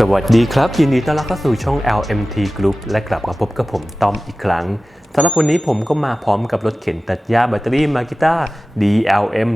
สวัสดีครับ ยินดีต้อนรับเข้าสู่ช่อง LMT Group และกลับมาพบกับผมต้อมอีกครั้งสำหรับวันนี้ผมก็มาพร้อมกับรถเข็นตัดหญ้าแบตเตอรี่มากิต้า DLM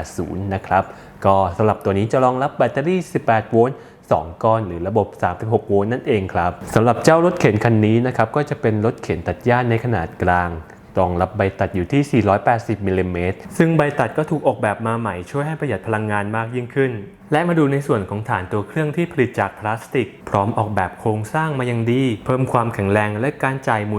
480นะครับ ก็สำหรับตัวนี้จะรองรับแบตเตอรี่ 18 โวลต์ 2 ก้อนหรือระบบ 36 โวลต์นั่นเองครับสำหรับเจ้ารถเข็นคันนี้นะครับ ก็จะเป็นรถเข็นตัดหญ้าในขนาดกลาง รองรับใบตัดอยู่ที่ 480มิลลิเมตรซึ่งใบตัดก็ถูกออกแบบมาใหม่ช่วยให้ประหยัดพลังงานมากยิ่งขึ้น และมาดูในส่วนของฐานตัวเครื่องที่ผลิตจากพลาสติก พร้อมออกแบบโครงสร้างมาอย่างดี เพิ่มความแข็งแรงและการจ่ายหมุ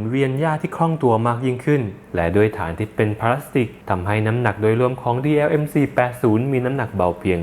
นเวียนหญ้าที่คล่องตัวมากยิ่งขึ้น และด้วยฐานที่เป็นพลาสติกทำให้น้ำหนักโดยรวมของ DLM 480มีน้ำหนักเบาเพียง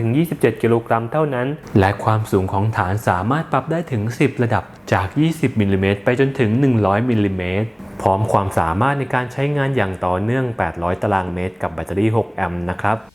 25-27 กิโลกรัมเท่านั้น และความสูงของฐานสามารถปรับได้ถึง 10 ระดับจาก 20มิลลิเมตรไปจนถึง 100มิลลิเมตร พร้อมความสามารถในการใช้งานอย่างต่อเนื่อง 800 ตารางเมตร กับแบตเตอรี่ 6 แอมป์นะครับ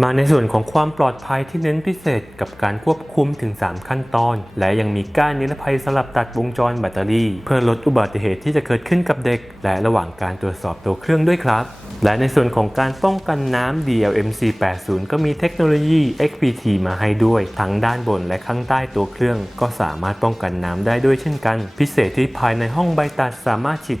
มาในส่วนของความปลอดภัยที่เน้นพิเศษกับการควบคุมถึง 3 ขั้นตอน และยังมีก้านนิรภัยสลับตัดวงจรแบตเตอรี่ เพื่อลดอุบัติเหตุที่จะเกิดขึ้นกับเด็ก และระหว่างการตรวจสอบตัวเครื่องด้วยครับ และในส่วนของการป้องกันน้ำ DLM C80 ก็มีเทคโนโลยี XPT มาให้ด้วย ทั้งด้านบนและข้างใต้ตัวเครื่อง ก็สามารถป้องกันน้ำได้ด้วยเช่นกัน พิเศษที่ภายในห้องใบตัดสามารถฉีด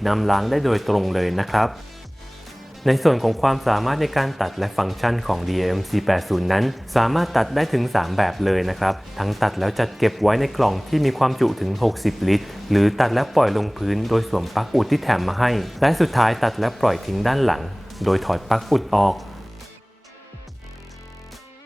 น้ำล้างได้โดยตรงเลยนะครับ ในส่วนของความสามารถในการตัดและฟังก์ชันของ DMC 80 นั้น สามารถตัดได้ถึง 3 แบบเลยนะครับ ทั้งตัดแล้วจัดเก็บไว้ในกล่องที่มีความจุถึง 60 ลิตร หรือตัดแล้วปล่อยลงพื้นโดยสวมปลั๊กอุดที่แถมมาให้ และสุดท้ายตัดและปล่อยทิ้งด้านหลัง โดยถอดปลั๊กอุดออก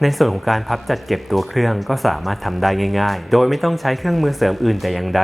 ในส่วนของการพับจัดเก็บตัวเครื่องก็สามารถทำได้ง่าย ๆ โดยไม่ต้องใช้เครื่องมือเสริมอื่นแต่อย่างใด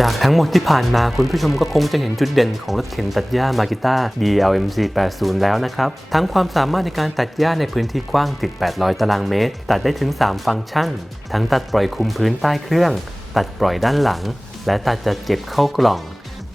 จากทั้งหมดที่ผ่านมาคุณผู้ชมก็คงจะเห็นจุดเด่นของรถเข็นตัดหญ้ามากิต้า DLM 480 แล้วนะครับ ทั้งความสามารถในการตัดหญ้าในพื้นที่กว้างติด 800 ตารางเมตร ตัดได้ถึง 3 ฟังก์ชัน ทั้งตัดปล่อยคุมพื้นใต้เครื่อง ตัดปล่อยด้านหลัง และตัดจัดเก็บเข้ากล่อง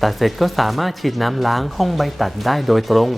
ตัดเสร็จก็สามารถฉีดน้ำล้างห้องใบตัดได้โดยตรง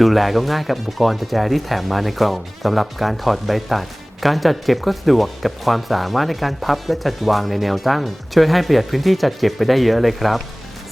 ดูแลก็ง่ายกับอุปกรณ์ตะแจที่แถมมาในกล่องสำหรับการถอดใบตัด การจัดเก็บก็สะดวกกับความสามารถในการพับและจัดวางในแนวตั้ง ช่วยให้ประหยัดพื้นที่จัดเก็บไปได้เยอะเลยครับ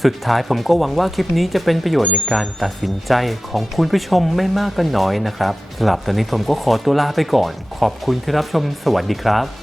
สุดท้ายผมก็หวังว่าคลิปนี้จะเป็นประโยชน์ในการตัดสินใจของคุณผู้ชมไม่มากก็น้อยนะครับสำหรับตอนนี้ผมก็ขอตัวลาไปก่อน ขอบคุณที่รับชมสวัสดีครับ